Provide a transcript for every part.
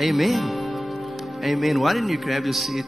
Amen. Amen. Why didn't you grab your seat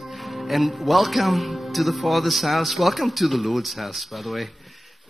and welcome to the Father's house. Welcome to the Lord's house, by the way.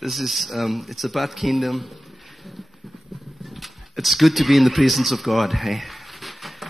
This is, um, it's about kingdom. It's good to be in the presence of God, hey?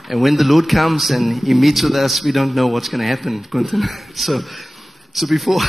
And when the Lord comes and He meets with us, we don't know what's going to happen, Quentin. so, so before,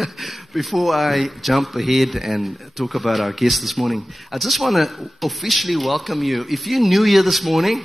before I jump ahead and talk about our guest this morning, I just want to officially welcome you. If you're new here this morning,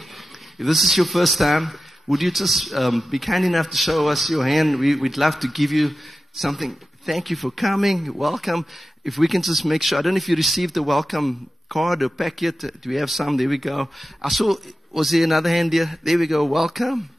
if this is your first time, would you just um, be kind enough to show us your hand? We, would love to give you something. Thank you for coming. Welcome. If we can just make sure, I don't know if you received the welcome card or packet. Do we have some? There we go. I saw, was there another hand here? There we go. Welcome.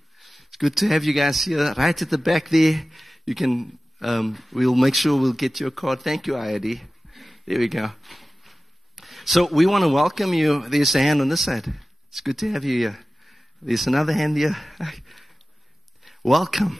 It's good to have you guys here. Right at the back there. You can, um, we'll make sure we'll get your card. Thank you, IID. There we go. So we want to welcome you. There's a hand on this side. It's good to have you here. There's another hand here. Welcome.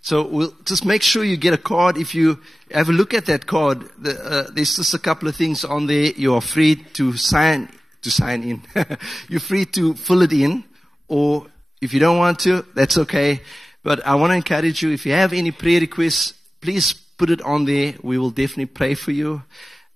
So we'll just make sure you get a card. If you have a look at that card, the, uh, there's just a couple of things on there. You are free to sign to sign in. You're free to fill it in, or if you don't want to, that's okay. But I want to encourage you. If you have any prayer requests, please put it on there. We will definitely pray for you.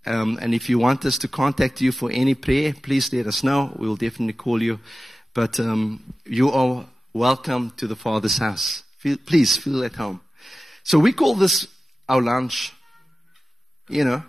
Um, and if you want us to contact you for any prayer, please let us know. We will definitely call you. But um, you are welcome to the Father's house. Feel, please feel at home. So we call this our lounge. You know,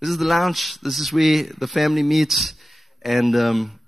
this is the lounge. This is where the family meets. And um,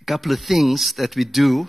a couple of things that we do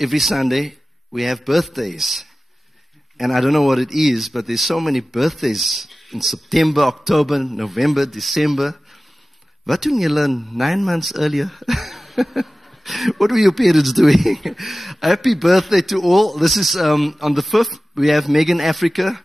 every Sunday. We have birthdays. And I don't know what it is, but there's so many birthdays in September, October, November, December. Wat you julle nine months earlier? what were your parents doing? Happy birthday to all. This is um, on the 5th, we have Megan Africa.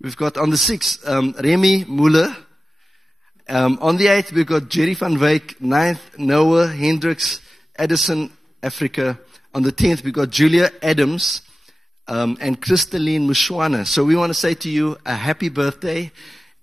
We've got on the 6th, um, Remy Muller. Um, on the 8th, we've got Jerry van Wyk. 9th, Noah Hendricks, Edison Africa. On the 10th, we've got Julia Adams um, and Crystalline Mushwana. So we want to say to you a happy birthday.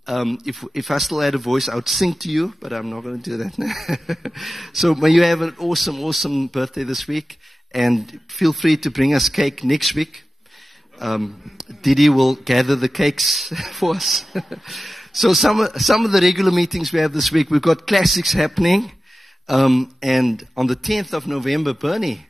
Um, if, if I still had a voice, I would sing to you, but I'm not going to do that. so may you have an awesome, awesome birthday this week. And feel free to bring us cake next week. Um, Didi will gather the cakes for us. so some, some of the regular meetings we have this week, we've got classics happening. Um, and on the 10th of November, Bernie,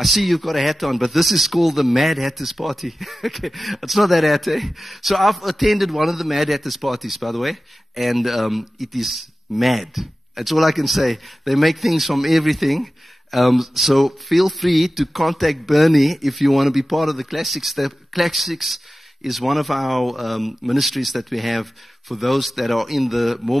I see you've got a hat on, but this is called the Mad Hatters Party. okay, it's not that hat, eh? So I've attended one of the Mad Hatters parties, by the way, and um, it is mad. That's all I can say. They make things from everything. Um, so feel free to contact Bernie if you want to be part of the Classics. The Classics is one of our um, ministries that we have for those that are in the more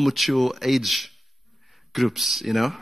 mature age groups. You know,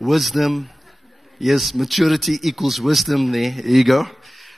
wisdom Yes, maturity equals wisdom there. There you go.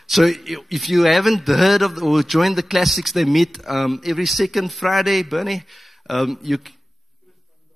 So if you haven't heard of or joined the classics, they meet um, every second Friday. Bernie, um, you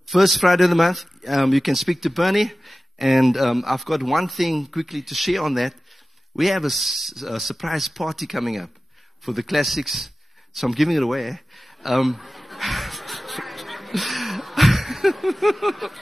first Friday of the month, um, you can speak to Bernie. And um, I've got one thing quickly to share on that. We have a, a, surprise party coming up for the classics, so I'm giving it away.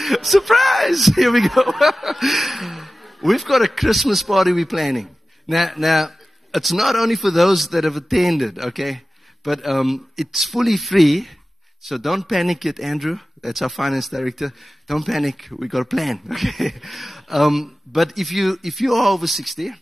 Surprise! Here we go. We've got a Christmas party we're planning. Now, now, it's not only for those that have attended, okay? But um, it's fully free. So don't panic yet, Andrew. That's our finance director. Don't panic. We got a plan. Okay. Um, but if you if you are over sixty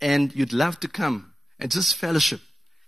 and you'd love to come and just fellowship,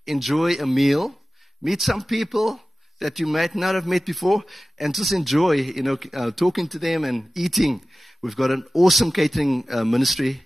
enjoy a meal, meet some people, that you might not have met before and just enjoy, you know, uh, talking to them and eating. We've got an awesome catering uh, ministry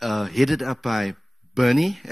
uh, headed up by Bernie.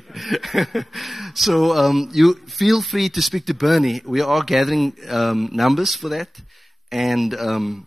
so um, you feel free to speak to Bernie. We are gathering um, numbers for that, and um,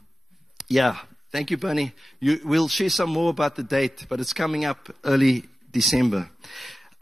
yeah, thank you, Bernie. You, we'll share some more about the date, but it's coming up early December.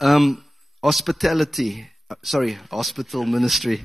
Um, hospitality sorry, hospital ministry.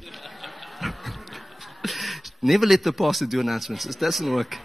Never let the pastor do announcements. It doesn't work.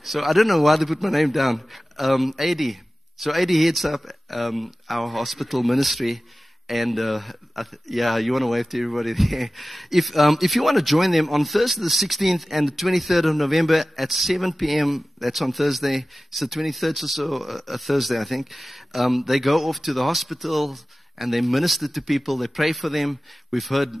So I don't know why they put my name down. Um, AD. So AD heads up um, our hospital ministry, And uh, th- yeah, you want to wave to everybody there. If um, if you want to join them on Thursday the 16th and the 23rd of November at 7 p.m. That's on Thursday. It's the 23rd or so, uh, a Thursday, I think. Um, they go off to the hospital and they minister to people. They pray for them. We've heard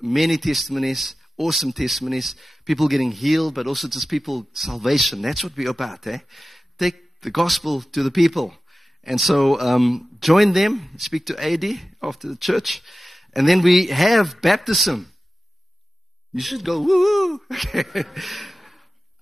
many testimonies, awesome testimonies. People getting healed, but also just people salvation. That's what we're about. Eh? Take the gospel to the people. And so um, join them, speak to AD after the church. And then we have baptism. You should go, woo! Okay.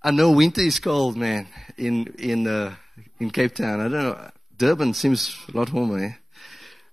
I know winter is cold, man, in, in, uh, in Cape Town. I don't know. Durban seems a lot warmer, eh?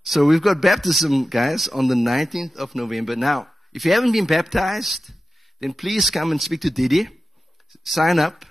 So we've got baptism, guys, on the 19th of November. Now, if you haven't been baptized, then please come and speak to Didi. Sign up.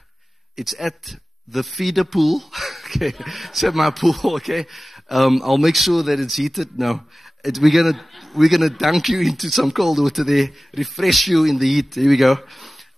It's at the feeder pool. okay, it's at my pool. Okay, um, I'll make sure that it's heated. No, it, we're gonna we're gonna dunk you into some cold water there, refresh you in the heat. Here we go.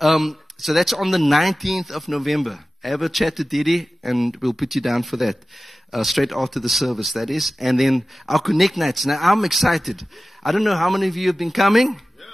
Um, so that's on the 19th of November. Have a chat to Didi, and we'll put you down for that. Uh, straight after the service, that is. And then our Connect Nights. Now, I'm excited. I don't know how many of you have been coming. Yeah.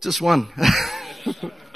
Just one.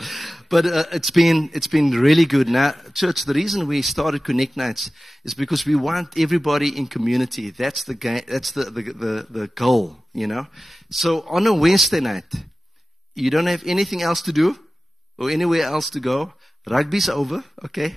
But uh, it's been it's been really good. Now, church, the reason we started Connect Nights is because we want everybody in community. That's the ga- that's the, the the the goal, you know. So on a Wednesday night, you don't have anything else to do or anywhere else to go. Rugby's over, okay?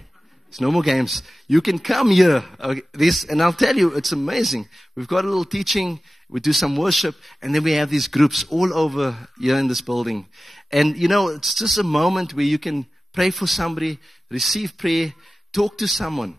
It's no more games. You can come here. Okay, this, and I'll tell you, it's amazing. We've got a little teaching. We do some worship, and then we have these groups all over here in this building. And you know, it's just a moment where you can pray for somebody, receive prayer, talk to someone,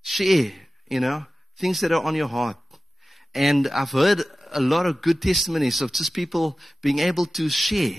share, you know, things that are on your heart. And I've heard a lot of good testimonies of just people being able to share.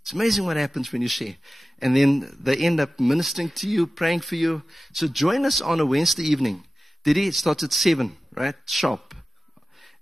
It's amazing what happens when you share. And then they end up ministering to you, praying for you. So join us on a Wednesday evening. Didi, starts at 7, right? Sharp.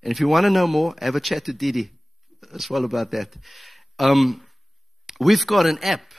And if you want to know more, have a chat to Didi as well about that. Um, We've got an app.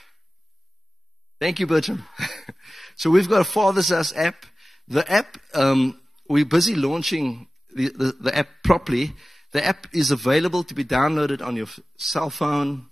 Thank you, Bertram. so we've got a Father's House app. The app, um, we're busy launching the, the, the, app properly. The app is available to be downloaded on your cell phone.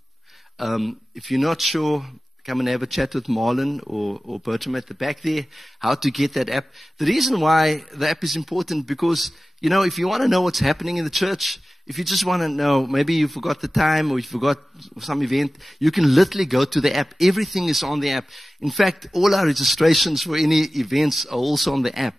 Um, if you're not sure, come and have a chat with Marlon or, or Bertram at the back there, how to get that app. The reason why the app is important because, you know, if you want to know what's happening in the church, if you just want to know, maybe you forgot the time or you forgot some event, you can literally go to the app. Everything is on the app. In fact, all our registrations for any events are also on the app.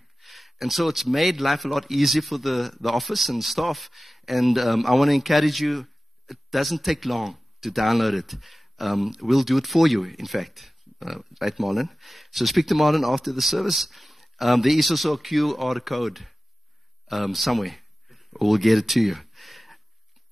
And so it's made life a lot easier for the, the office and staff. And um, I want to encourage you, it doesn't take long to download it. Um, we'll do it for you, in fact. Uh, right, Marlon? So speak to Marlon after the service. Um, there is also a QR code um, somewhere. We'll get it to you.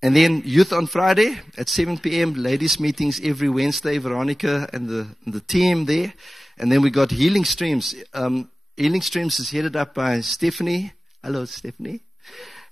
And then youth on Friday at 7 p.m., ladies meetings every Wednesday, Veronica and the, and the team there. And then we got Healing Streams. Um, Healing Streams is headed up by Stephanie. Hello, Stephanie.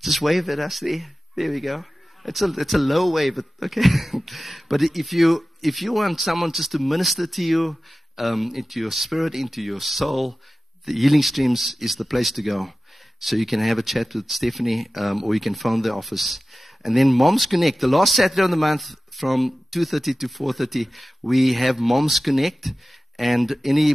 Just wave at us there. There we go. It's a, it's a low wave, but okay. but if you, if you want someone just to minister to you, um, into your spirit, into your soul, the Healing Streams is the place to go. So you can have a chat with Stephanie, um, or you can phone the office. And then Moms Connect, the last Saturday of the month from 2.30 to 4.30, we have Moms Connect. And any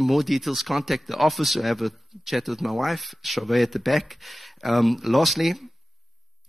more details, contact the office or have a chat with my wife, Chauvet at the back. Um, lastly,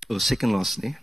or second lastly,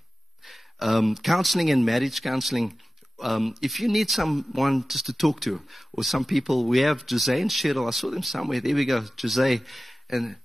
um, counseling and marriage counseling. Um, if you need someone just to talk to, or some people, we have Jose and Cheryl. I saw them somewhere. There we go, Jose. And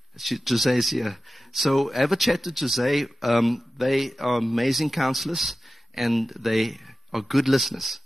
Jose is here. So have a chat to Jose. Um, they are amazing counselors and they are good listeners.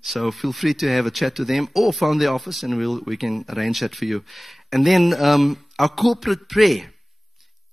So feel free to have a chat to them or phone the office and we'll, we can arrange that for you. And then um, our corporate prayer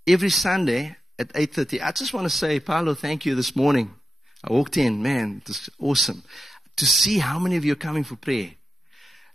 every Sunday at 8.30. I just want to say, Paolo, thank you this morning. I walked in, man, this is awesome. To see how many of you are coming for prayer.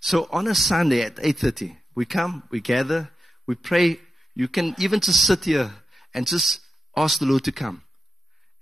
So on a Sunday at 8.30, we come, we gather, we pray you can even just sit here and just ask the Lord to come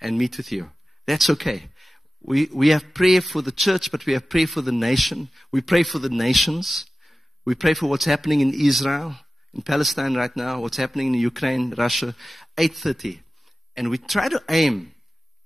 and meet with you. That's okay. We, we have prayer for the church, but we have prayer for the nation. We pray for the nations. We pray for what's happening in Israel, in Palestine right now, what's happening in Ukraine, Russia, 8.30. And we try to aim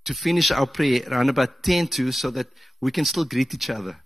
to finish our prayer around about 10 to so that we can still greet each other.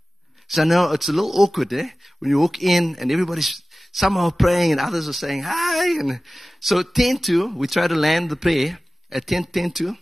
So now it's a little awkward, eh? When you walk in and everybody's somehow praying and others are saying hi. And so 10 to, we try to land the prayer at 10, 10 to.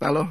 Hello.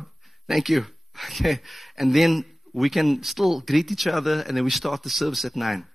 Thank you. Okay. And then we can still greet each other and then we start the service at 9.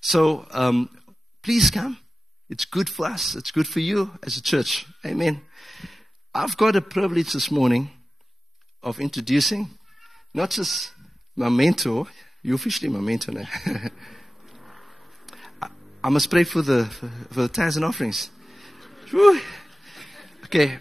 So, um, please come. It's good for us. It's good for you as a church. Amen. I've got a privilege this morning of introducing not just my mentor, you're officially my mentor now. I must pray for the, for, for the tithes and offerings. Whew. Okay.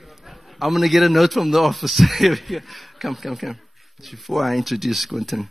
I'm going to get a note from the office. come, come, come. Before I introduce Quentin,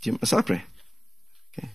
do you must I pray? Okay.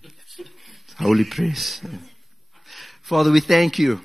Holy praise. Father, we thank you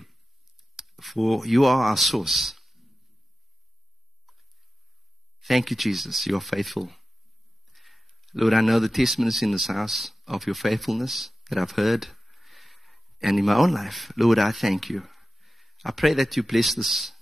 for you are our source. Thank you, Jesus. You are faithful. Lord, I know the testimonies in this house of your faithfulness that I've heard and in my own life. Lord, I thank you. I pray that you bless this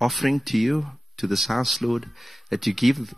offering to you, to this house, Lord, that you give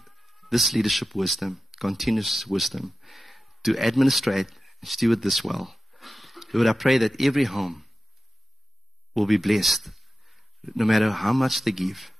this leadership wisdom, continuous wisdom, to administrate and steward this well. Lord, I pray that every home will be blessed, no matter how much they give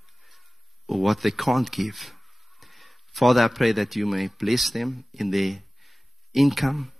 or what they can't give. Father, I pray that you may bless them in their income.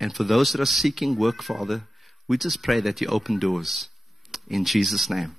And for those that are seeking work, Father, we just pray that you open doors. In Jesus' name.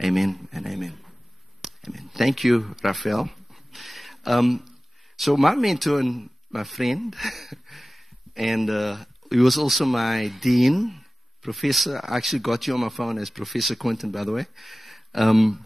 Amen and amen. Amen. Thank you, Raphael. Um, so my mentor and my friend, and uh, he was also my dean, professor. I actually got you on my phone as Professor Quentin, by the way. Um,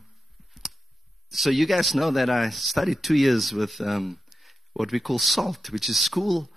so you guys know that I studied two years with um, what we call SALT, which is School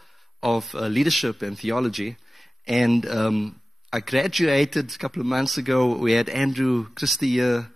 of uh, Leadership and Theology. And um, I graduated a couple of months ago. We had Andrew Christie here,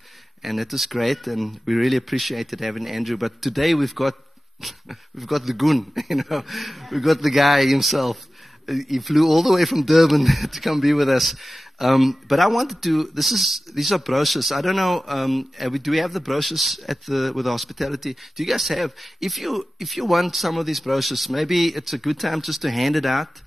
and it was great, and we really appreciated having Andrew. But today we've got we've got the goon, you know, we've got the guy himself. He flew all the way from Durban to come be with us. Um, but I wanted to. This is these are brochures. I don't know. Um, we, do we have the brochures at the with the hospitality? Do you guys have? If you if you want some of these brochures, maybe it's a good time just to hand it out,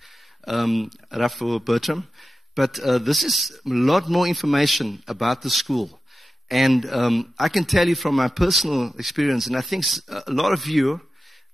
um, Rafa Bertram. But uh, this is a lot more information about the school, and um, I can tell you from my personal experience, and I think a lot of you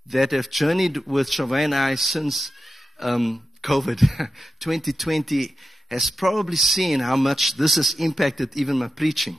that have journeyed with Chauvet and I since um, COVID 2020 has probably seen how much this has impacted even my preaching.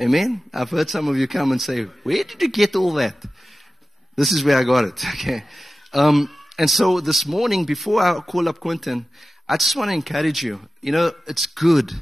Amen? I've heard some of you come and say, Where did you get all that? This is where I got it. Okay. Um, and so this morning, before I call up Quentin, I just want to encourage you. You know, it's good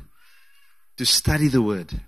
to study the word.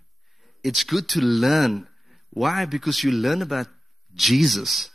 It's good to learn. Why? Because you learn about Jesus.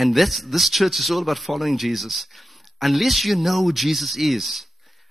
And that's, this church is all about following Jesus. Unless you know who Jesus is,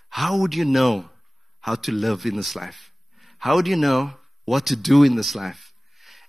how would you know how to live in this life? How would you know what to do in this life?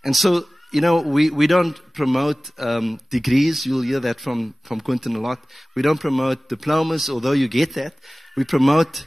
And so, you know, we, we don't promote um, degrees. You'll hear that from, from Quentin a lot. We don't promote diplomas, although you get that. We promote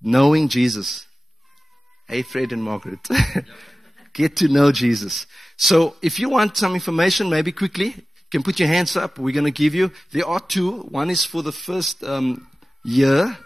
knowing Jesus. Hey, Fred and Margaret. get to know Jesus. So if you want some information, maybe quickly, can put your hands up. We're going to give you. There are two. One is for the first um, year,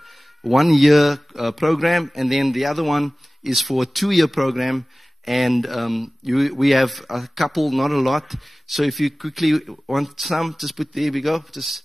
one year uh, program, and then the other one is for a two year program. And um, you, we have a couple, not a lot. So if you quickly want some, just put there we go. Just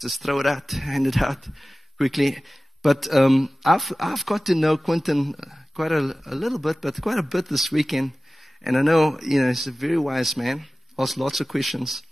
just throw it out, hand it out quickly. But um, I've I've got to know Quentin quite a, a little bit, but quite a bit this weekend. And I know you know he's a very wise man. Asked lots of questions.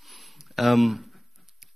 Um,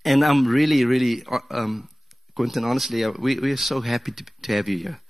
and I'm really, really, uh, um, Quentin, honestly, uh, we, we're so happy to, to have you here.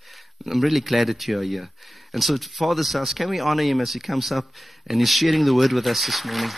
I'm really glad that you are here. And so, Father house, can we honor him as he comes up and he's sharing the word with us this morning?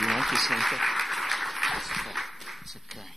You want to say It's okay.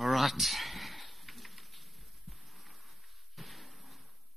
All right.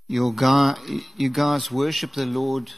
Your guy, you guys worship the Lord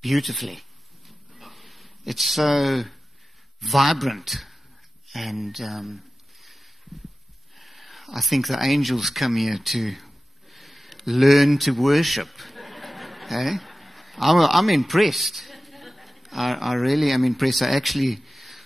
beautifully. It's so vibrant, and um, I think the angels come here to learn to worship. hey? I'm, I'm impressed. I, I really am impressed. I actually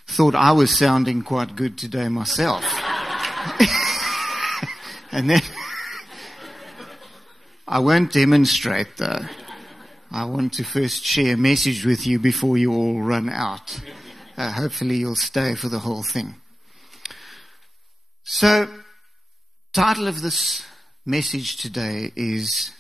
thought I was sounding quite good today myself. and then I won't demonstrate though. I want to first share a message with you before you all run out. Uh, hopefully you'll stay for the whole thing. So, title of this message today is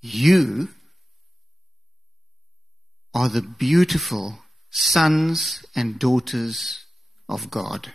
You are the beautiful sons and daughters of God.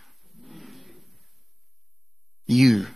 You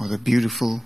are the beautiful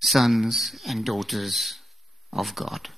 sons and daughters of God.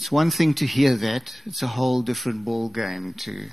It's one thing to hear that, it's a whole different ball game to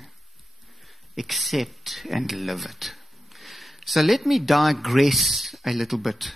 accept and live it. So let me digress a little bit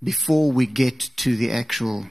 before we get to the actual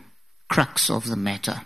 crux of the matter.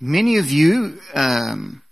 Many of you um,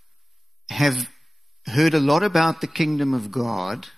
have heard a lot about the kingdom of God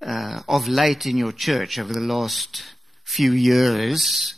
uh, of late in your church over the last few years.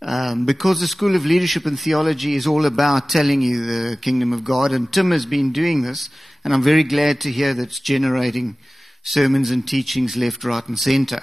Um, because the School of Leadership and Theology is all about telling you the kingdom of God, and Tim has been doing this, and I'm very glad to hear that it's generating sermons and teachings left, right, and center.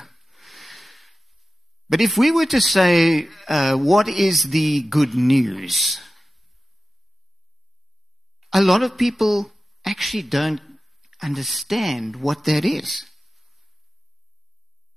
But if we were to say, uh, what is the good news? A lot of people actually don't understand what that is.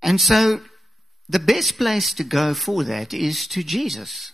And so the best place to go for that is to Jesus.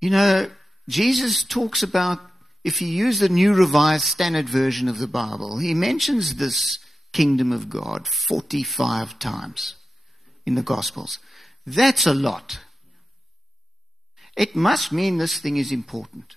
You know, Jesus talks about, if you use the New Revised Standard Version of the Bible, he mentions this kingdom of God 45 times in the Gospels. That's a lot. It must mean this thing is important.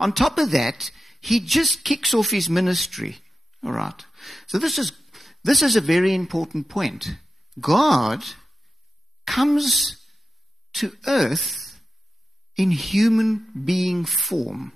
On top of that, he just kicks off his ministry. All right. So this is, this is a very important point. God comes to earth in human being form.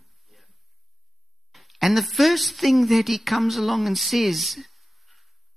And the first thing that he comes along and says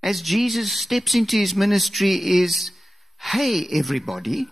as Jesus steps into his ministry is, Hey, everybody,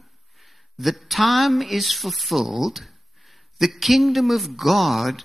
the time is fulfilled. The kingdom of God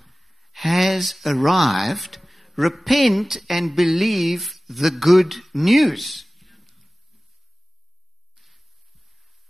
has arrived. Repent and believe the good news.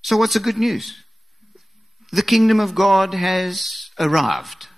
So what's the good news? The kingdom of God has arrived.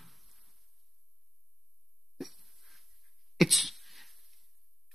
It's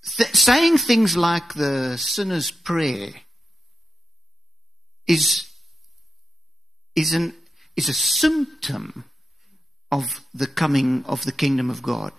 th- saying things like the sinner's prayer is, is, an, is a symptom of the coming of the kingdom of God.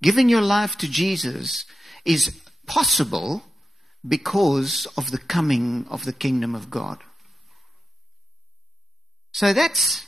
Giving your life to Jesus is possible because of the coming of the kingdom of God. So that's,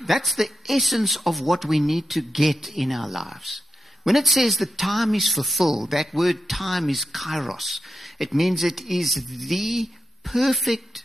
that's the essence of what we need to get in our lives. When it says the time is fulfilled, that word time is kairos. It means it is the perfect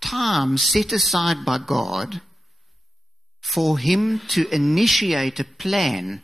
time set aside by God for Him to initiate a plan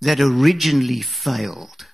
that originally failed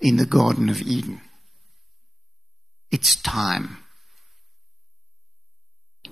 in the Garden of Eden. It's time.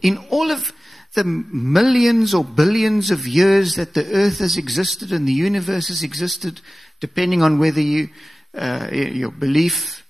In all of the millions or billions of years that the earth has existed and the universe has existed, depending on whether you, uh, your belief,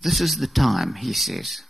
this is the time, he says.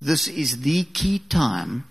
This is the key time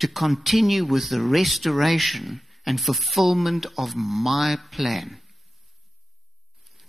to continue with the restoration and fulfillment of my plan.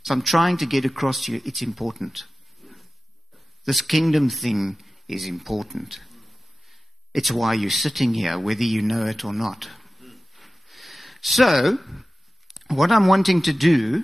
So I'm trying to get across to you, it's important. This kingdom thing is important. It's why you're sitting here, whether you know it or not. So, what I'm wanting to do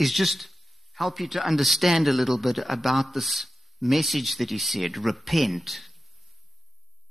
is just help you to understand a little bit about this message that he said repent.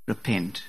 Repent.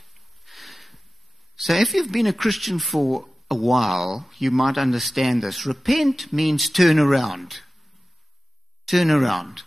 So, if you've been a Christian for a while, you might understand this. Repent means turn around. Turn around.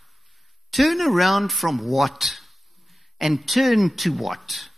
Turn around from what? And turn to what?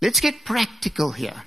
Let's get practical here.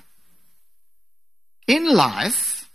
In life,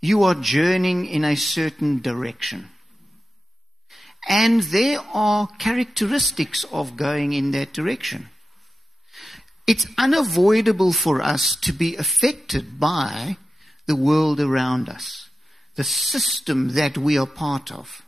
you are journeying in a certain direction. And there are characteristics of going in that direction. It's unavoidable for us to be affected by the world around us, the system that we are part of.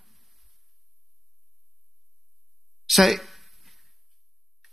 So,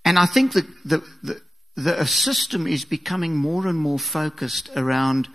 and I think that the, the, the system is becoming more and more focused around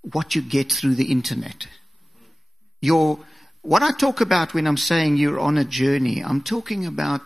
what you get through the internet. Your, what I talk about when I'm saying you're on a journey, I'm talking about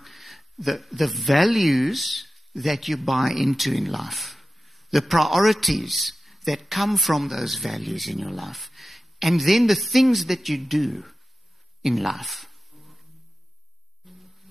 the, the values that you buy into in life, the priorities that come from those values in your life, and then the things that you do in life.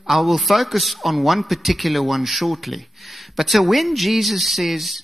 I will focus on one particular one shortly. But so when Jesus says,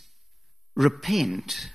repent,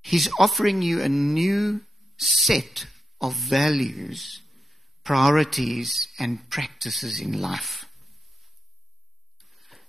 he's offering you a new set of values, priorities, and practices in life.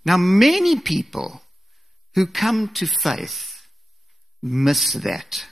Now, many people who come to faith miss that.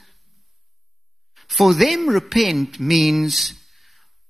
For them, repent means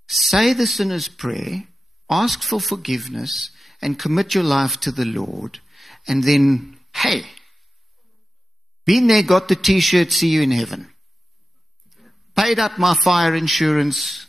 say the sinner's prayer, ask for forgiveness, and commit your life to the Lord. And then, hey, been there, got the t-shirt, see you in heaven paid up my fire insurance.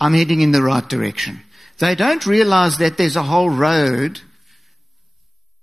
I'm heading in the right direction. They don't realize that there's a whole road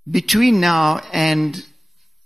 between now and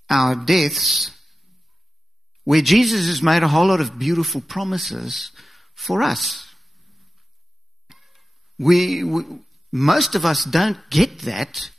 our deaths where Jesus has made a whole lot of beautiful promises for us. We, we most of us don't get that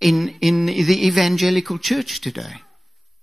in, in the evangelical church today.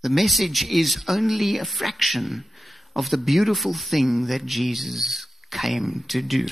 The message is only a fraction of the beautiful thing that Jesus came to do.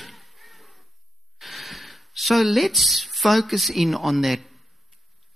So let's focus in on that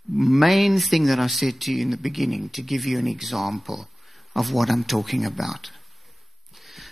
main thing that I said to you in the beginning to give you an example of what I'm talking about.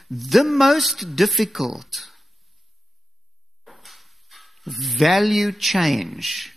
The most difficult value change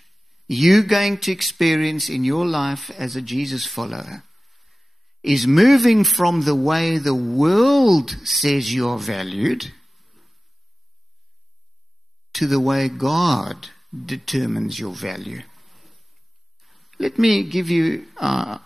you're going to experience in your life as a Jesus follower is moving from the way the world says you are valued to the way God determines your value. Let me give you, uh,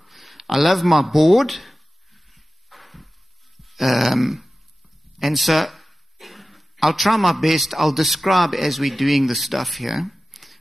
I love my board. Um, and so I'll try my best. I'll describe as we're doing the stuff here.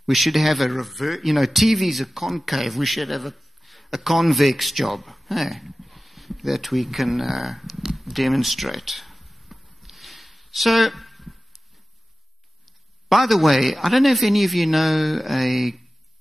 We should have a revert, you know, TV's a concave. We should have a, a convex job. Hey that we can uh, demonstrate. So, by the way, I don't know if any of you know a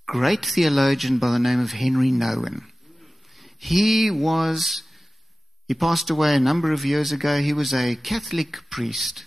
great theologian by the name of Henri Nouwen. He was, he passed away a number of years ago. He was a Catholic priest,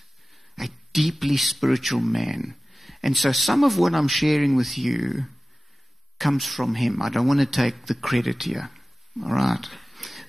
a deeply spiritual man. And so some of what I'm sharing with you comes from him. I don't want to take the credit here. All right.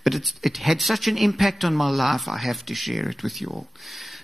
But it had such an impact on my life, I have to share it with you all.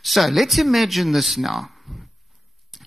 So let's imagine this now.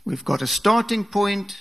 We've got a starting point,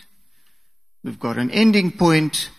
we've got an ending point,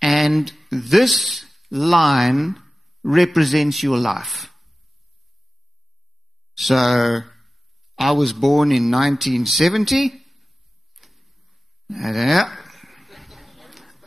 and this line represents your life. So, I was born in 1970. Uh,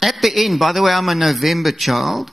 at the end, by the way, I'm a November child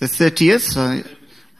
the 30th, so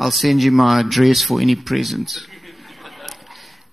I'll send you my address for any presents.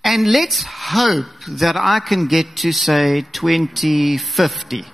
And let's hope that I can get to say 2050,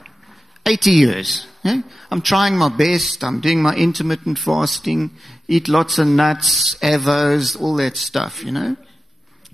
80 years. Yeah? I'm trying my best. I'm doing my intermittent fasting, eat lots of nuts, avos, all that stuff, you know.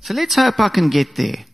So let's hope I can get there.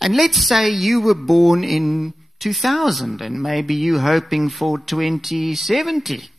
And let's say you were born in 2000 and maybe you're hoping for 2070.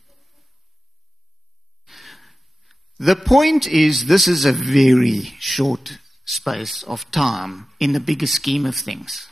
The point is, this is a very short space of time in the bigger scheme of things.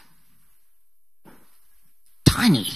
Tiny.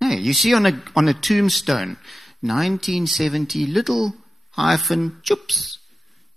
Hey, you see on a, on a tombstone, 1970, little hyphen, choops,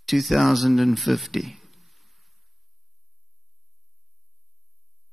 2050.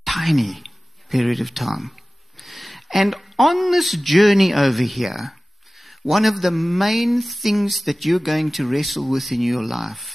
Tiny period of time. And on this journey over here, one of the main things that you're going to wrestle with in your life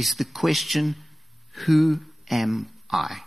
is the question, Who am I?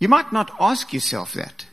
You might not ask yourself that,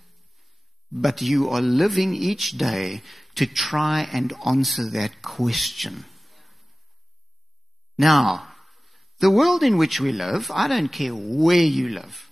but you are living each day to try and answer that question. Now, the world in which we live, I don't care where you live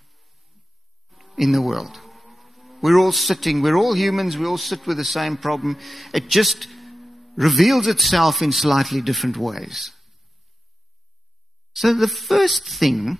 in the world. We're all sitting, we're all humans, we all sit with the same problem. It just reveals itself in slightly different ways. So the first thing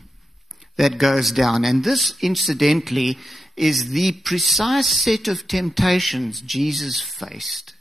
that goes down, and this incidentally is the precise set of temptations Jesus faced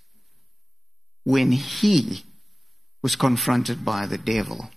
when he was confronted by the devil.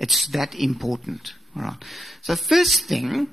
It's that important. All right. So first thing,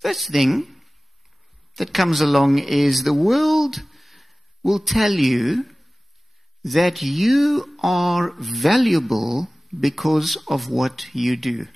first thing that comes along is the world will tell you that you are valuable because of what you do.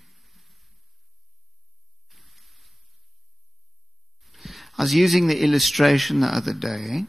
I was using the illustration the other day.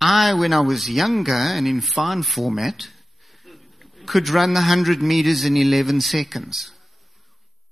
I, when I was younger and in fine format, could run the 100 meters in 11 seconds.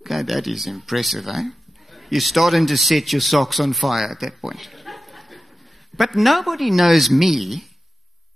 Okay, that is impressive, eh? You're starting to set your socks on fire at that point. But nobody knows me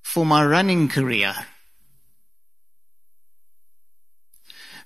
for my running career.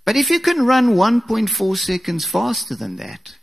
But if you can run 1.4 seconds faster than that,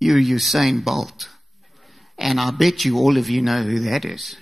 you're Usain Bolt. And I bet you all of you know who that is.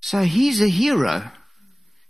So he's a hero.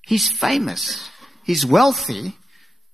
He's famous. He's wealthy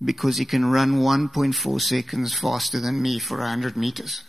because he can run 1.4 seconds faster than me for 100 meters.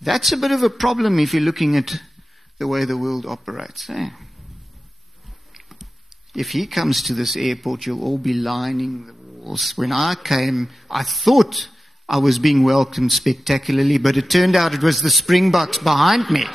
That's a bit of a problem if you're looking at the way the world operates. Eh? If he comes to this airport, you'll all be lining the walls. When I came, I thought I was being welcomed spectacularly, but it turned out it was the Springboks behind me.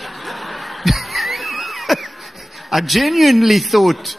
I genuinely thought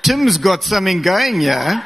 Tim's got something going here.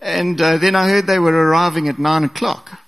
And uh, then I heard they were arriving at nine o'clock.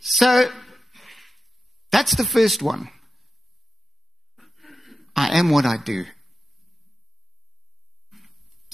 So that's the first one. I am what I do.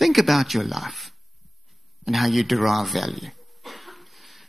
Think about your life and how you derive value.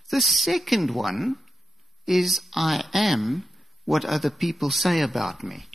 The second one is I am what other people say about me.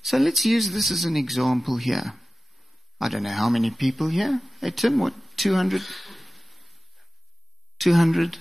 So let's use this as an example here. I don't know how many people here. Hey, Tim, what, 200? 200?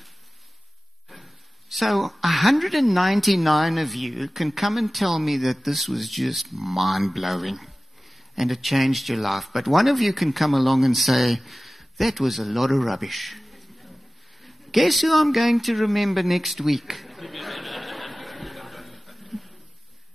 So 199 of you can come and tell me that this was just mind blowing and it changed your life. But one of you can come along and say, that was a lot of rubbish. Guess who I'm going to remember next week?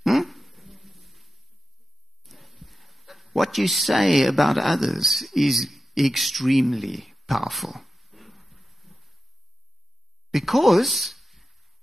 Hmm? What you say about others is extremely powerful. Because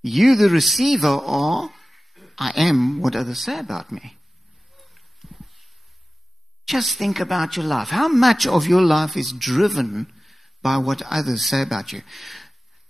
you, the receiver, are, I am what others say about me. Just think about your life. How much of your life is driven by what others say about you?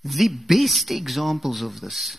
The best examples of this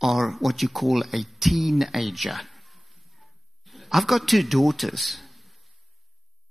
are what you call a teenager. I've got two daughters.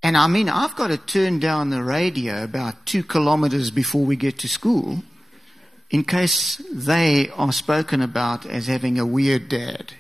And I mean, I've got to turn down the radio about two kilometers before we get to school in case they are spoken about as having a weird dad.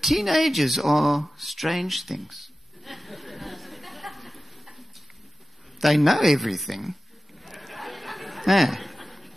Teenagers are strange things. They know everything. Yeah,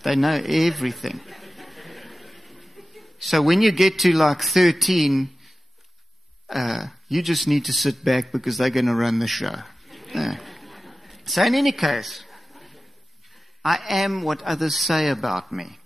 they know everything. So when you get to like 13, uh, you just need to sit back because they're going to run the show. Yeah. So, in any case, I am what others say about me.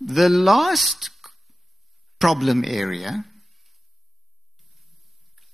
The last problem area,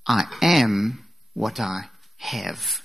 I am what I have.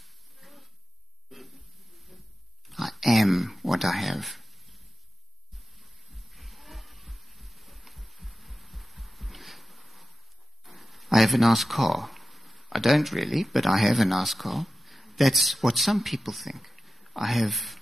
I am what I have. I have a nice car. I don't really, but I have a nice car. That's what some people think. I have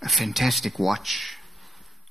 a fantastic watch,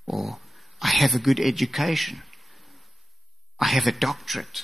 or I have a good education. I have a doctorate.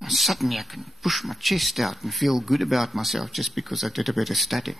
And suddenly I can push my chest out and feel good about myself just because I did a bit of studying.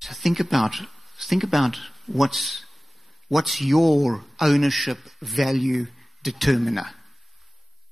So think about, think about what's, what's your ownership value determiner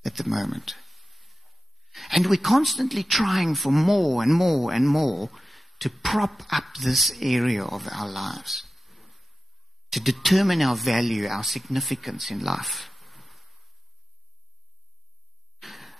at the moment. And we're constantly trying for more and more and more to prop up this area of our lives, to determine our value, our significance in life.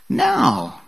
Now,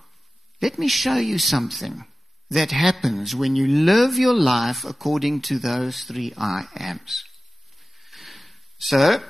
let me show you something that happens when you live your life according to those three I ams. So,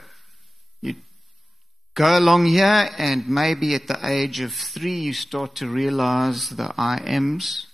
go along here and maybe at the age of three you start to realize the I ams.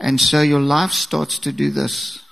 And so your life starts to do this.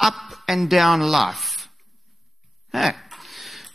Up and down life. Hey.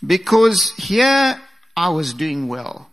Because here I was doing well.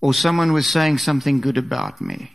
Or someone was saying something good about me.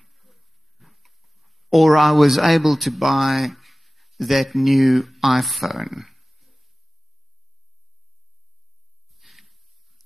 Or I was able to buy that new iPhone.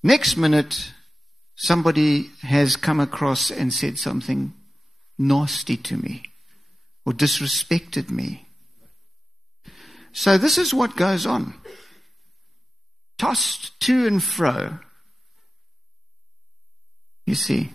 Next minute, somebody has come across and said something nasty to me or disrespected me. So this is what goes on. Tossed to and fro you see?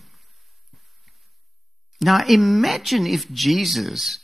Now imagine if Jesus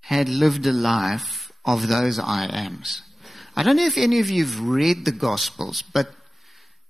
had lived a life of those I ams. I don't know if any of you have read the Gospels, but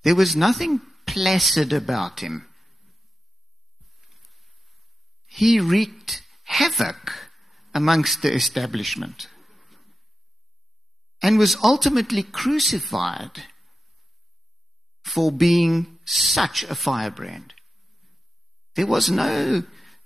there was nothing placid about him. He wreaked havoc amongst the establishment and was ultimately crucified for being such a firebrand. There was no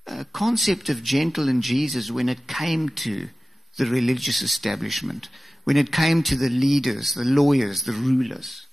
uh, concept of gentle in Jesus when it came to the religious establishment, when it came to the leaders, the lawyers, the rulers.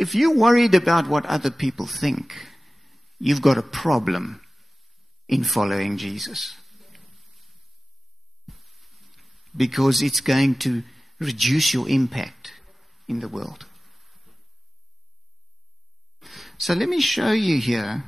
If you're worried about what other people think, you've got a problem in following Jesus. Because it's going to reduce your impact in the world. So let me show you here.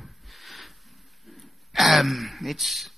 Um, let's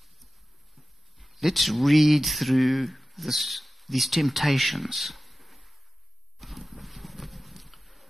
let's read through this, these temptations.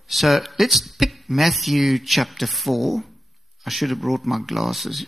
So let's pick Matthew chapter 4. I should have brought my glasses.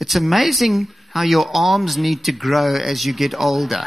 It's amazing how your arms need to grow as you get older.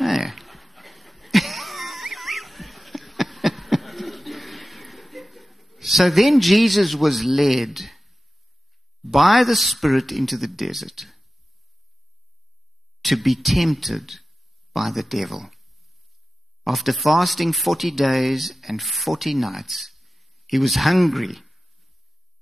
Yeah. So then Jesus was led by the Spirit into the desert to be tempted by the devil. After fasting 40 days and 40 nights, he was hungry.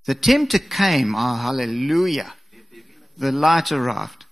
The tempter came, ah, oh, hallelujah. The light arrived.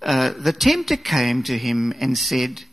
Uh, the tempter came to him and said,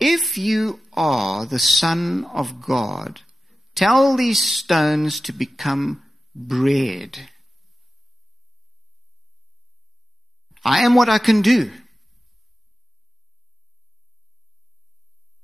If you are the Son of God, Tell these stones to become bread. I am what I can do.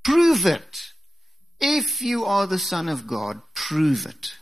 Prove it. If you are the Son of God, prove it.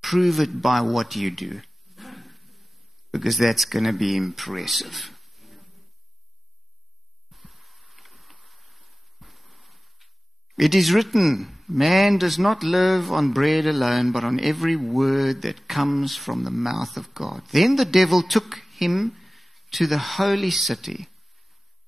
Prove it by what you do. Because that's going to be impressive. It is written, Man does not live on bread alone, but on every word that comes from the mouth of God. Then the devil took him to the holy city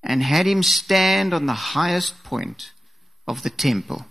and had him stand on the highest point of the temple.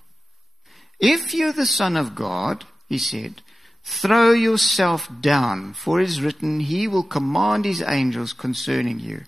If you're the Son of God, he said, throw yourself down, for it is written, He will command His angels concerning you,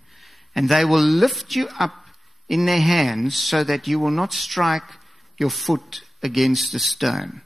and they will lift you up in their hands so that you will not strike your foot against a stone.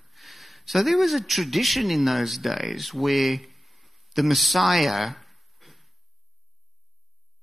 So there was a tradition in those days where the Messiah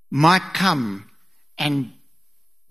might come and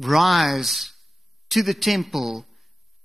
rise to the temple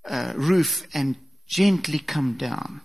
uh, roof and gently come down.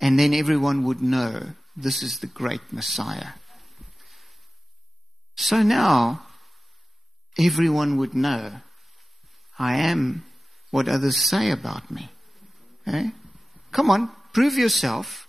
And then everyone would know this is the great Messiah. So now, everyone would know I am what others say about me. Eh? Come on, prove yourself.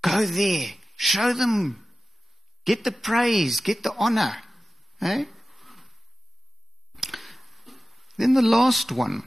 Go there. Show them. Get the praise. Get the honor. Eh? Then the last one.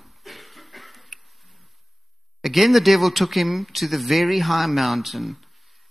Again, the devil took him to the very high mountain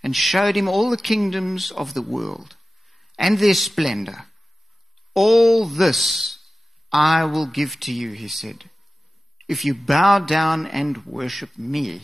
and showed him all the kingdoms of the world and their splendor. All this I will give to you, he said, if you bow down and worship me.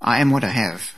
I am what I have.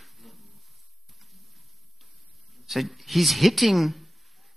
So he's hitting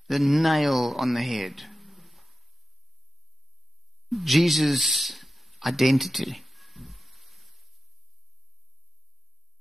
the nail on the head. Jesus' identity.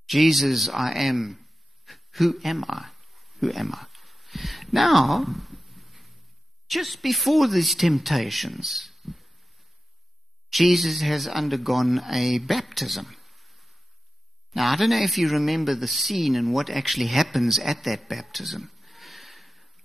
Jesus, I am. Who am I? Who am I? Now, just before these temptations, Jesus has undergone a baptism. Now, I don't know if you remember the scene and what actually happens at that baptism.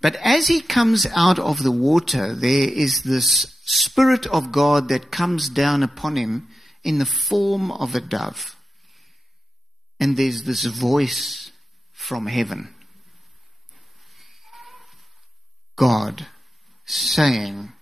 But as he comes out of the water, there is this Spirit of God that comes down upon him in the form of a dove. And there's this voice from heaven God saying,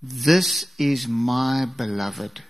This is my beloved,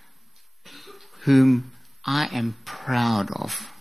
whom I am proud of.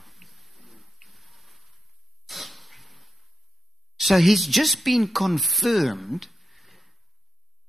So he's just been confirmed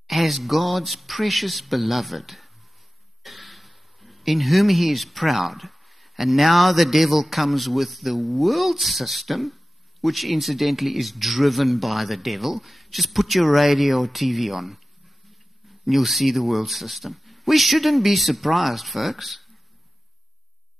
as God's precious beloved, in whom he is proud. And now the devil comes with the world system, which incidentally is driven by the devil. Just put your radio or TV on, and you'll see the world system. We shouldn't be surprised, folks.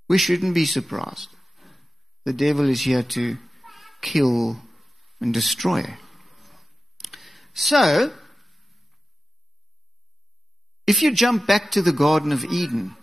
We shouldn't be surprised. The devil is here to kill and destroy. So, if you jump back to the Garden of Eden,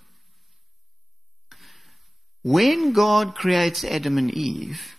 when God creates Adam and Eve,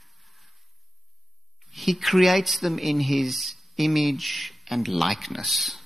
He creates them in His image and likeness.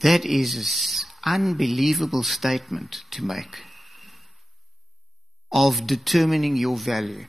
That is an unbelievable statement to make of determining your value.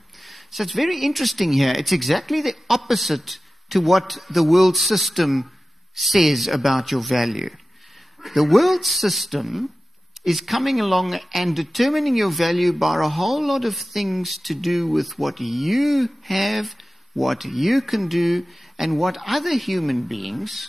So it's very interesting here. It's exactly the opposite to what the world system says about your value. The world system is coming along and determining your value by a whole lot of things to do with what you have, what you can do, and what other human beings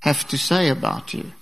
have to say about you.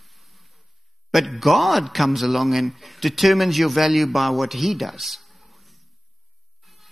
But God comes along and determines your value by what He does.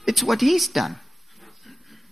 It's what He's done.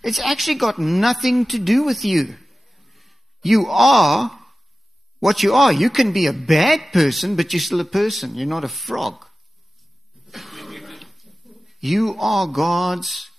It's actually got nothing to do with you. You are what you are. You can be a bad person, but you're still a person. You're not a frog. You are God's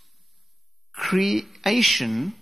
creation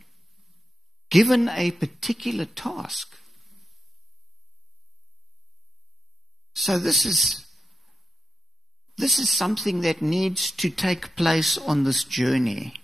given a particular task. So this is this is something that needs to take place on this journey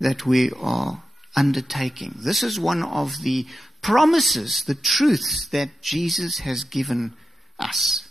that we are undertaking. This is one of the promises, the truths that Jesus has given us.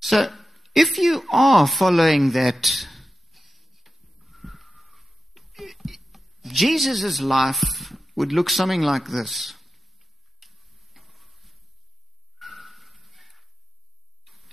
So, if you are following that, Jesus' life would look something like this.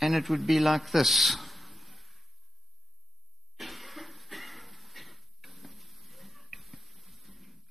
And it would be like this.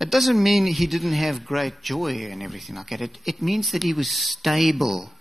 It doesn't mean he didn't have great joy and everything like that. It, it means that he was stable.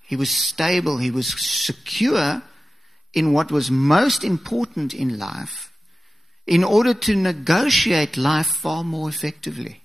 He was stable. He was secure in what was most important in life in order to negotiate life far more effectively.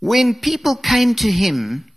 When people came to him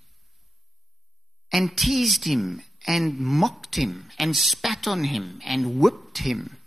and teased him and mocked him and spat on him and whipped him,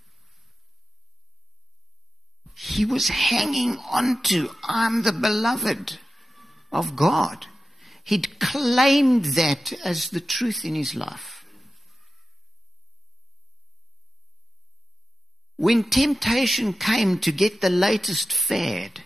he was hanging on to. I'm the beloved of God. He'd claimed that as the truth in his life. When temptation came to get the latest fad,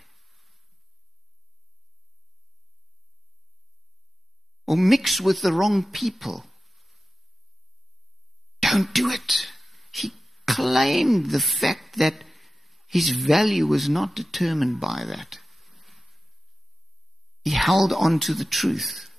or mix with the wrong people, don't do it. He claimed the fact that his value was not determined by that. He held on to the truth.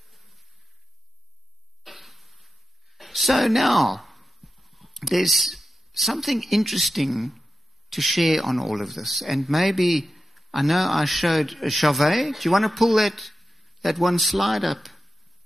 So now, there's something interesting to share on all of this. And maybe, I know I showed uh, a Chauvet. Do you want to pull that, that one slide up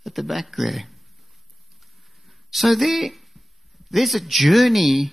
at the back there? So there, there's a journey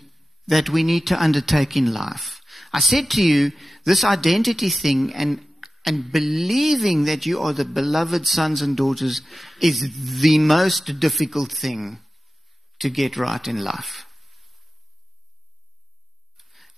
that we need to undertake in life. I said to you, this identity thing and, and believing that you are the beloved sons and daughters is the most difficult thing to get right in life.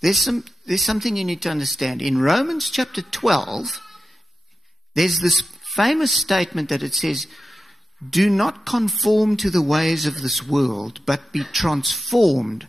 There's, some, there's something you need to understand. In Romans chapter 12, there's this famous statement that it says, Do not conform to the ways of this world, but be transformed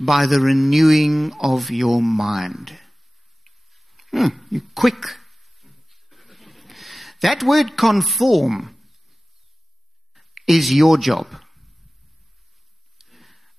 by the renewing of your mind. Hmm, you quick. That word conform is your job.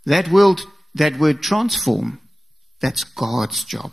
That word, that word transform, that's God's job.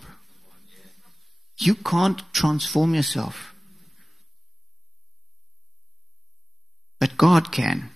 You can't transform yourself. But God can.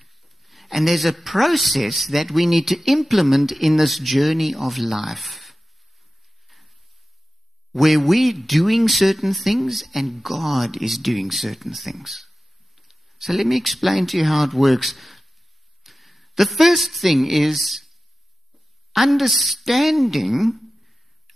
And there's a process that we need to implement in this journey of life. Where we're doing certain things and God is doing certain things. So let me explain to you how it works. The first thing is understanding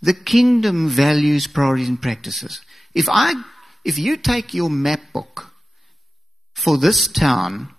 the kingdom values, priorities, and practices. If I, if you take your map book for this town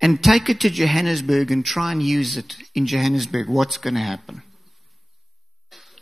and take it to Johannesburg and try and use it in Johannesburg, what's going to happen?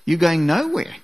You're going nowhere.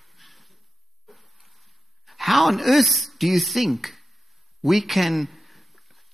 How on earth do you think we can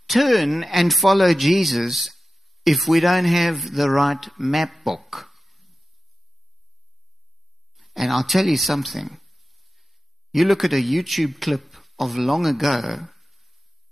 turn and follow Jesus if we don't have the right map book? And I'll tell you something. You look at a YouTube clip of long ago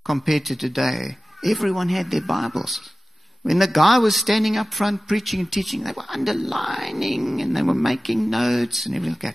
compared to today, everyone had their Bibles. When the guy was standing up front preaching and teaching, they were underlining and they were making notes and everything like that.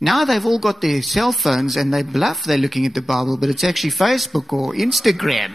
Now they've all got their cell phones and they bluff they're looking at the Bible, but it's actually Facebook or Instagram.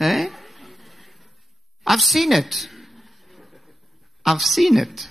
Eh? I've seen it. I've seen it.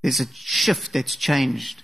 There's a shift that's changed.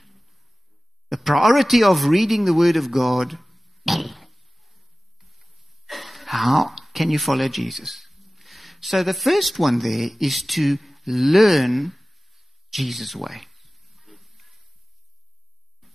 The priority of reading the Word of God how can you follow Jesus? So the first one there is to learn Jesus' way.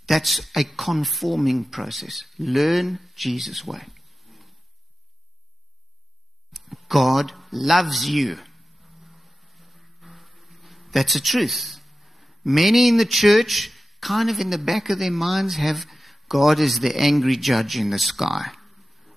That's a conforming process. Learn Jesus' way. God loves you. That's the truth. Many in the church, kind of in the back of their minds, have God as the angry judge in the sky.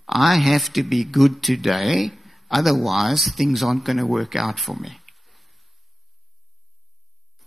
I have to be good today, otherwise things aren't going to work out for me.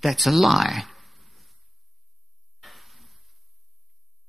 That's a lie.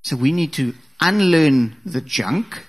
So we need to unlearn the junk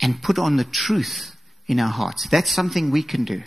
and put on the truth in our hearts. That's something we can do.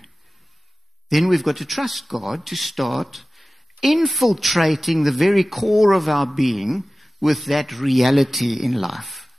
Then we've got to trust God to start infiltrating the very core of our being with that reality in life.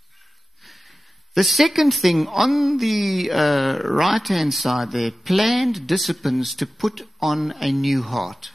The second thing on the uh, right hand side there, planned disciplines to put on a new heart.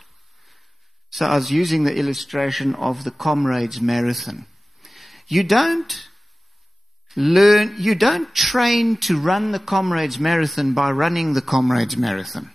So I was using the illustration of the Comrades Marathon. You don't learn, you don't train to run the Comrades Marathon by running the Comrades Marathon.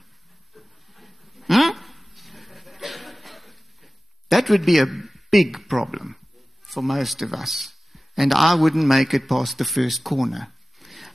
Hmm? That would be a big problem for most of us and I wouldn't make it past the first corner.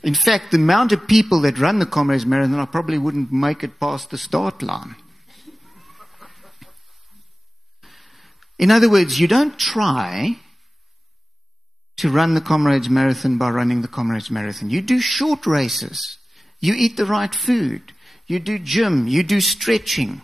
In fact, the amount of people that run the Comrades Marathon, I probably wouldn't make it past the start line. In other words, you don't try to run the Comrades Marathon by running the Comrades Marathon. You do short races. You eat the right food. You do gym. You do stretching.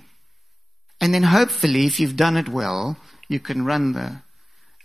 And then hopefully, if you've done it well, you can run the,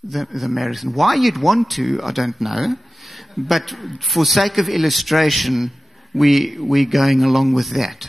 the, the marathon. Why you'd want to, I don't know. But for sake of illustration, we, we're going along with that.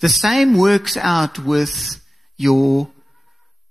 The same works out with your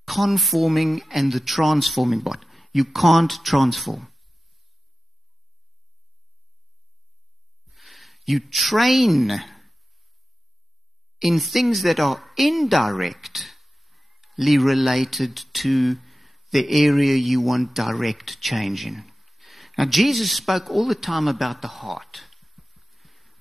conforming and the transforming body. You can't transform. You train in things that are indirectly related to the area you want direct change in. Now, Jesus spoke all the time about the heart.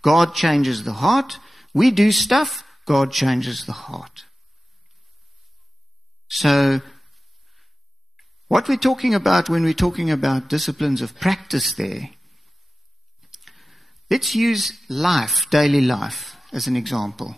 God changes the heart. We do stuff, God changes the heart. So, what we're talking about when we're talking about disciplines of practice there, let's use life, daily life, as an example.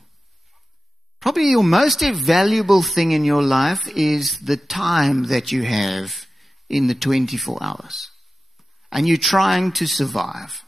Probably your most valuable thing in your life is the time that you have in the 24 hours. And you're trying to survive.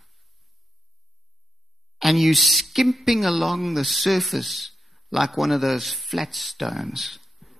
And you're skimping along the surface like one of those flat stones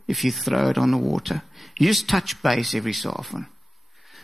if you throw it on the water. You just touch base every so often.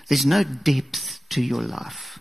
There's no depth to your life.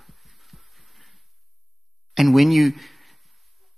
And when you,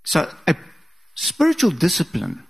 so a spiritual discipline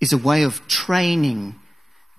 is a way of training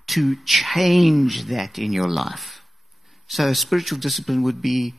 to change that in your life. So a spiritual discipline would be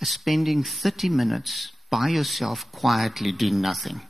uh, spending 30 minutes by yourself quietly doing nothing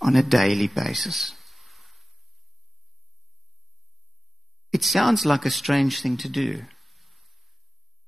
on a daily basis. It sounds like a strange thing to do,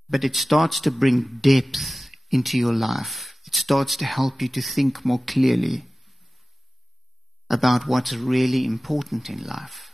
but it starts to bring depth into your life. It starts to help you to think more clearly about what's really important in life.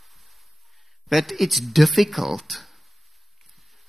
But it's difficult,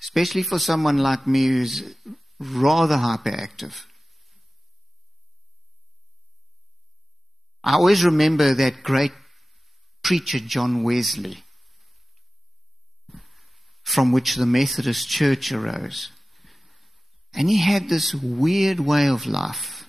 especially for someone like me who's rather hyperactive. I always remember that great preacher John Wesley, from which the Methodist Church arose. And he had this weird way of life.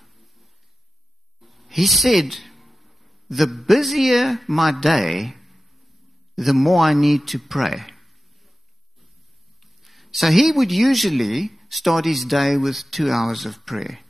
He said, the busier my day, the more I need to pray. So he would usually start his day with two hours of prayer.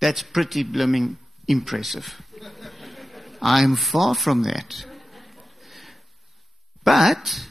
That's pretty blooming impressive. I am far from that. But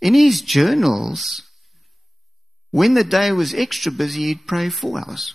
in his journals, when the day was extra busy, he'd pray four hours.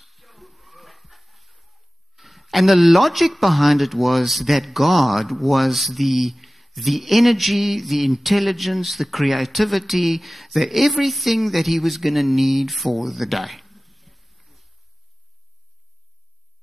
And the logic behind it was that God was the, the energy, the intelligence, the creativity, the everything that he was going to need for the day.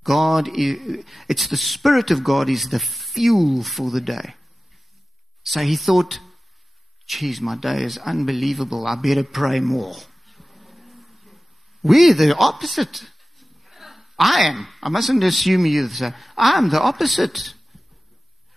God, it's the Spirit of God is the fuel for the day. So he thought, geez, my day is unbelievable. I better pray more. We're the opposite. I am. I mustn't assume you I am the opposite.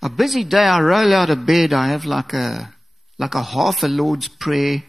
A busy day, I roll out of bed, I have like a, like a half a Lord's prayer,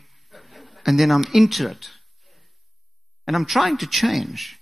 and then I'm into it. And I'm trying to change.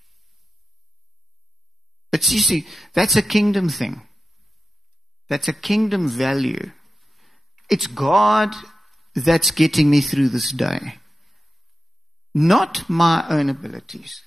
But you see, that's a kingdom thing. That's a kingdom value. It's God that's getting me through this day. Not my own abilities.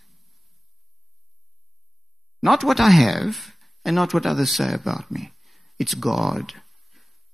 Not what I have and not what others say about me. It's God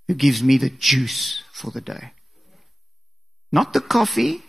who gives me the juice for the day. Not the coffee.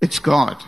It's God.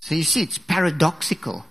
So you see, it's paradoxical.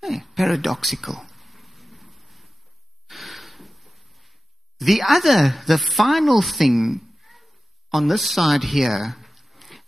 Hey, paradoxical. The other, the final thing on this side here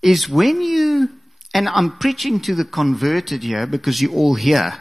is when you, and I'm preaching to the converted here because you're all here,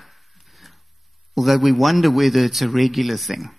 although we wonder whether it's a regular thing.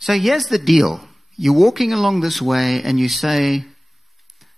So here's the deal. You're walking along this way and you say,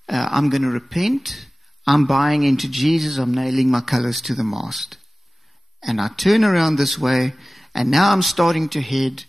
uh, I'm going to repent. I'm buying into Jesus, I'm nailing my colors to the mast. And I turn around this way, and now I'm starting to head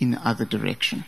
in the other direction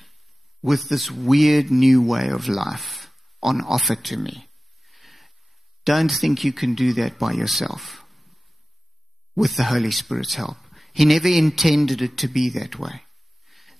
with this weird new way of life on offer to me. Don't think you can do that by yourself with the Holy Spirit's help. He never intended it to be that way.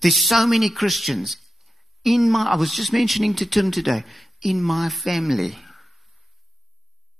There's so many Christians in my, I was just mentioning to Tim today, in my family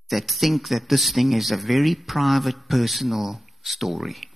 that think that this thing is a very private, personal story.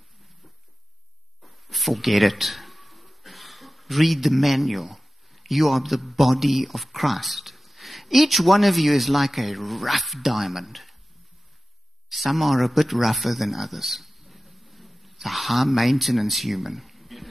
Forget it. Read the manual. You are the body of Christ. Each one of you is like a rough diamond. Some are a bit rougher than others. It's a high maintenance human.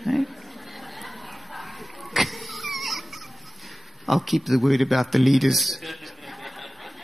Eh? I'll keep the word about the leaders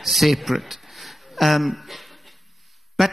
separate. Um, but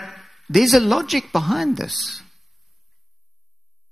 there's a logic behind this.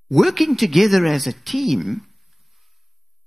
Working together as a team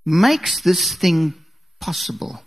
makes this thing possible.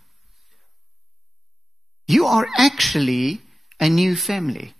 You are actually a new family.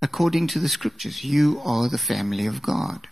According to the scriptures, you are the family of God.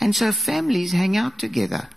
And so families hang out together.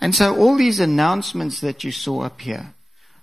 And so all these announcements that you saw up here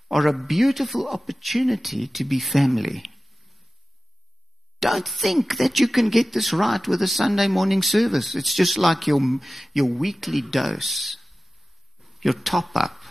are a beautiful opportunity to be family. Don't think that you can get this right with a Sunday morning service. It's just like your, your weekly dose, your top up.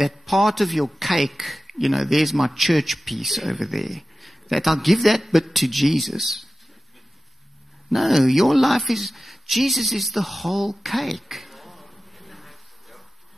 That part of your cake, you know, there's my church piece over there. That I'll give that bit to Jesus. No, your life is, Jesus is the whole cake.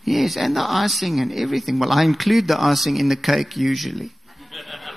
Yes, and the icing and everything. Well, I include the icing in the cake usually.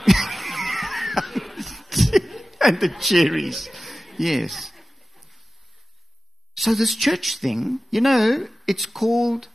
and the cherries. Yes. So this church thing, you know, it's called,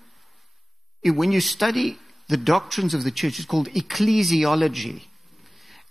when you study the doctrines of the church, it's called ecclesiology.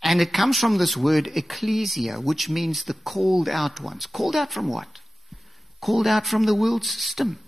And it comes from this word ecclesia, which means the called out ones. Called out from what? Called out from the world system.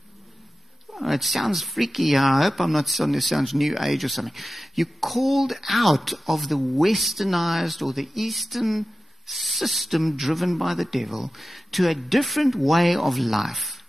It sounds freaky. I hope I'm not saying this sounds new age or something. You called out of the westernized or the eastern system driven by the devil to a different way of life.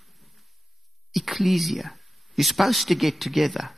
Ecclesia. You're supposed to get together.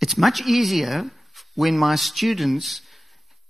It's much easier when my students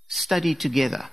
study together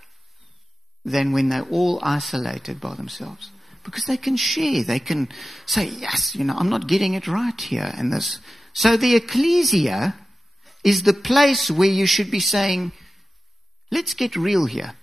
than when they're all isolated by themselves. Because they can share. They can say, yes, you know, I'm not getting it right here and this. So the ecclesia is the place where you should be saying, let's get real here.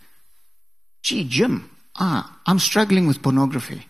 Gee, Jim, ah, I'm struggling with pornography.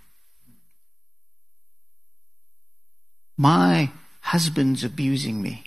My husband's abusing me.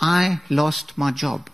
I lost my job.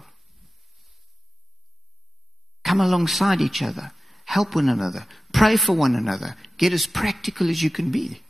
Come alongside each other. Help one another. Pray for one another. Get as practical as you can be.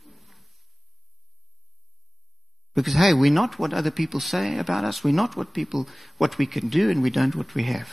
Because hey, we're not what other people say about us. We're not what people, what we can do and we don't what we have.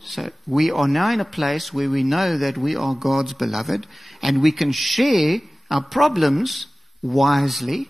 So we are now in a place where we know that we are God's beloved and we can share our problems wisely,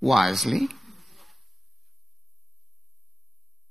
wisely,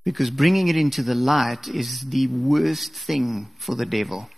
because bringing it into the light is the worst thing for the devil.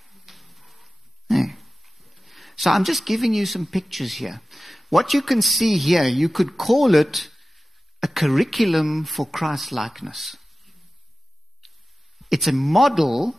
So I'm just giving you some pictures here. What you can see here, you could call it a curriculum for Christ likeness. It's a model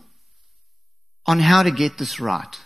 on how to get this right.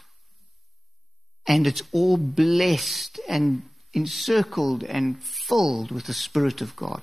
And it's all blessed and encircled and filled with the Spirit of God.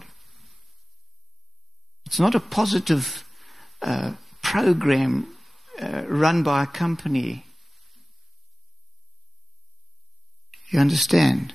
It's not a positive uh, program uh, run by a company You understand?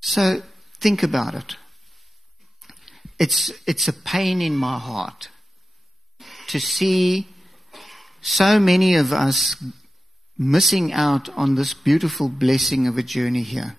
So think about it. It's, it's a pain in my heart to see so many of us missing out on this beautiful blessing of a journey here.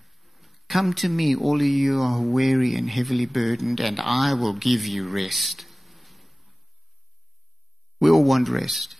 Come to me, all of you are weary and heavily burdened, and I will give you rest. We all want rest.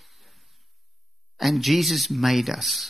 And Jesus made us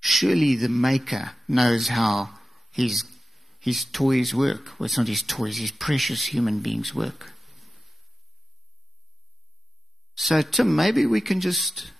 surely the Maker knows how his, his toys work. Well, it's not his toys, his precious human beings work. So, Tim, maybe we can just.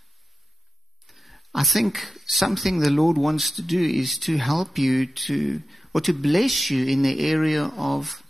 I think something the Lord wants to do is to help you to, or to bless you in the area of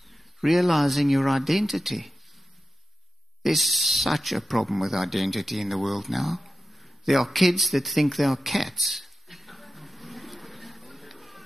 realizing your identity. There's such a problem with identity in the world now. There are kids that think they are cats.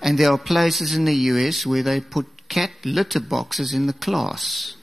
And there are places in the US where they put cat litter boxes in the class.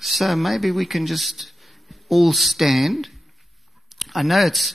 So maybe we can just all stand. I know it's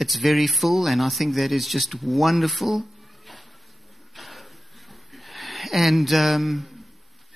it's very full and I think that is just wonderful. And um,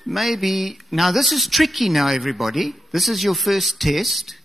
maybe now this is tricky now everybody. This is your first test.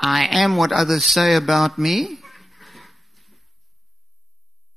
I am what others say about me.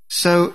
So,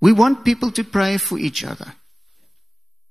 we want people to pray for each other.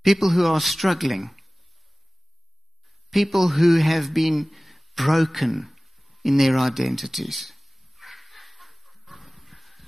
People who are struggling. People who have been broken in their identities.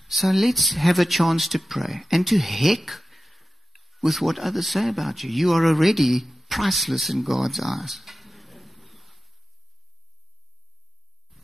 So let's have a chance to pray and to heck with what others say about you. You are already priceless in God's eyes.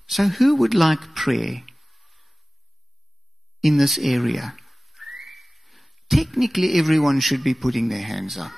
So, who would like prayer in this area? Technically, everyone should be putting their hands up.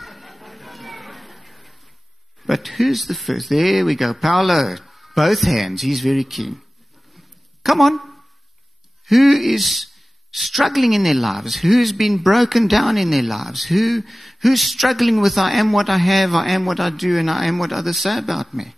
But who's the first? There we go. Paolo, both hands. He's very keen. Come on. Who is struggling in their lives? Who's been broken down in their lives? Who, who's struggling with I am what I have, I am what I do, and I am what others say about me?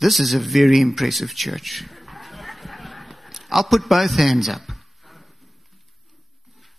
This is a very impressive church. I'll put both hands up.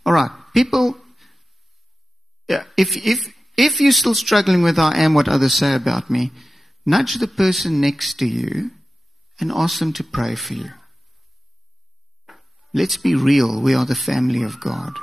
All right, people. Yeah, if if if you're still struggling with I am what others say about me, nudge the person next to you and ask them to pray for you. Let's be real. We are the family of God.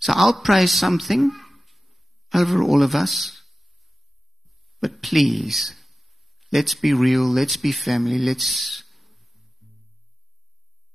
So I'll pray something over all of us. But please, Let's be real. Let's be family. Let's,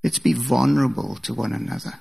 let's be vulnerable to one another.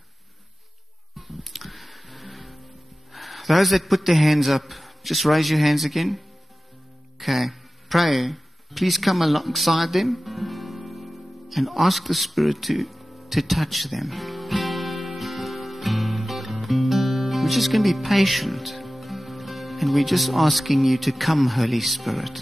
Those that put their hands up, just raise your hands again. Okay. Pray. Please come alongside them and ask the Spirit to, to touch them. We're just going to be patient. And we're just asking you to come, Holy Spirit.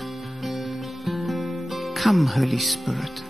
Come, Holy Spirit.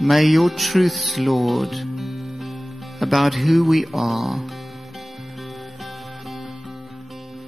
May your truths, Lord, about who we are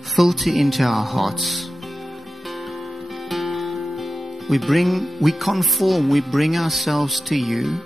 filter into our hearts. We bring, we conform, we bring ourselves to you.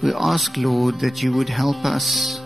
We ask, Lord, that you would help us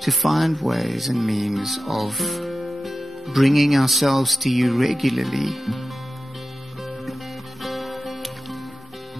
to find ways and means of bringing ourselves to you regularly,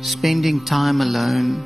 spending time alone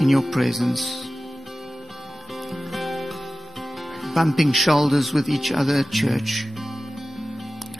in your presence, bumping shoulders with each other at church,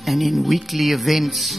and in weekly events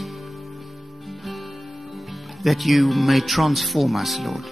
that you may transform us, Lord.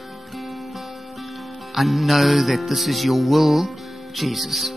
I know that this is your will, Jesus.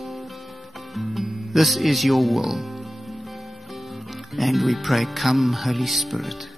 This is your will. And we pray, come, Holy Spirit.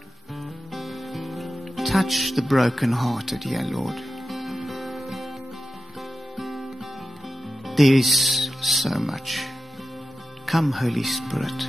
Touch the broken-hearted, dear Lord. There is so much. Come, Holy Spirit.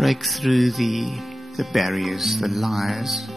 break through the, the barriers, the lies.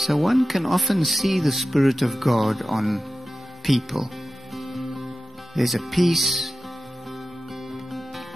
So one can often see the Spirit of God on people. There's a peace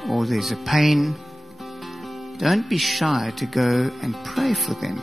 or there's a pain. Don't be shy to go and pray for them.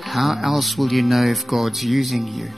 How else will you know if God's using you?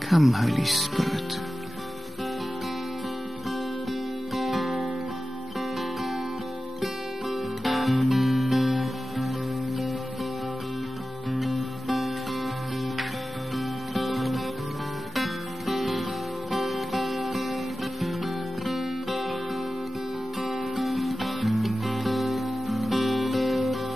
Come, Holy Spirit.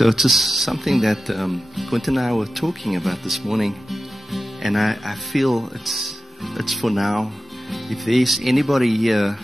So it's just something that um, Quentin and I were talking about this morning, and I, I feel it's it's for now. If there's anybody here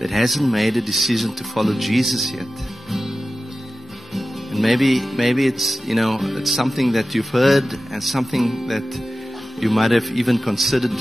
that hasn't made a decision to follow Jesus yet, and maybe maybe it's you know it's something that you've heard and something that you might have even considered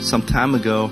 some time ago,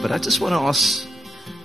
but I just want to ask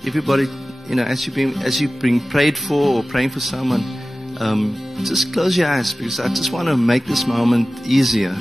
everybody, you know, as you been as you've been prayed for or praying for someone um, just close your eyes because I just want to make this moment easier.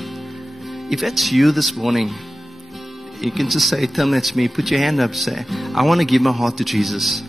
If that's you this morning, you can just say, Tim, that's me. Put your hand up. Say, I want to give my heart to Jesus.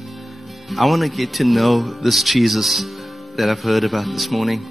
I want to get to know this Jesus that I've heard about this morning.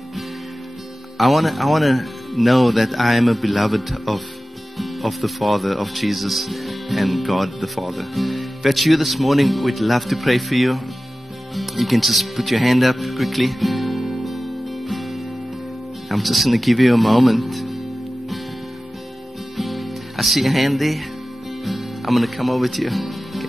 I want to, I want to know that I am a beloved of, of the Father, of Jesus and God the Father. If that's you this morning, we'd love to pray for you. You can just put your hand up quickly. I'm just going to give you a moment. I see a hand there. I'm going to come over to you. Okay.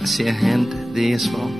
I see a hand there as well.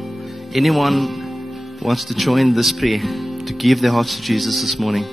Anyone wants to join this prayer to give their hearts to Jesus this morning?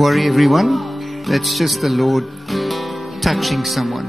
Worry, everyone. That's just the Lord touching someone.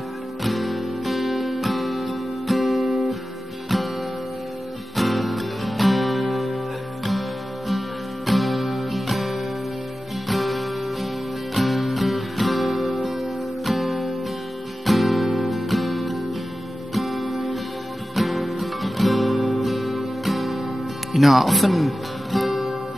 You know, I often,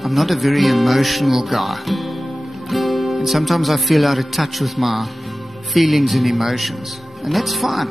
I'm not a very emotional guy. And sometimes I feel out of touch with my feelings and emotions. And that's fine.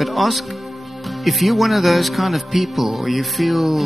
But ask if you're one of those kind of people, or you feel,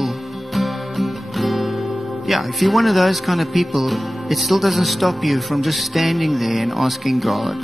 yeah, if you're one of those kind of people, it still doesn't stop you from just standing there and asking God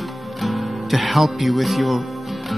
to help you with your,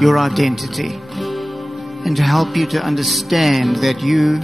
your identity and to help you to understand that you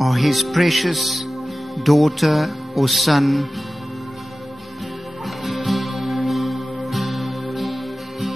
are His precious daughter or son.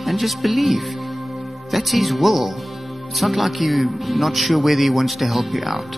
And just believe. That's His will. It's not like you're not sure whether He wants to help you out.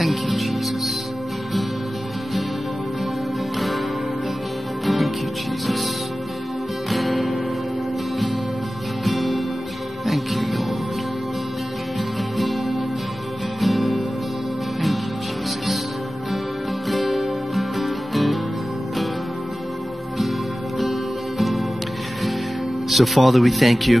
So, Father, we thank you.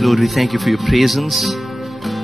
Lord, we thank you for your presence.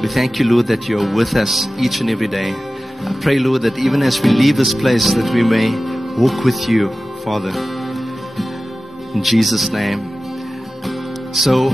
We thank you, Lord, that you're with us each and every day. I pray, Lord, that even as we leave this place, that we may walk with you, Father. In Jesus' name. So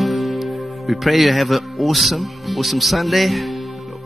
we pray you have an awesome, awesome Sunday,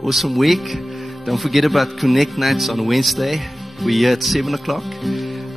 awesome week. Don't forget about Connect Nights on Wednesday. We're here at 7 o'clock.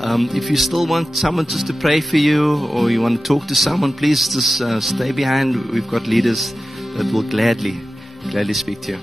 Um, if you still want someone just to pray for you or you want to talk to someone, please just uh, stay behind. We've got leaders that will gladly, gladly speak to you.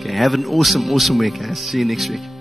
Okay, have an awesome, awesome week. See you next week.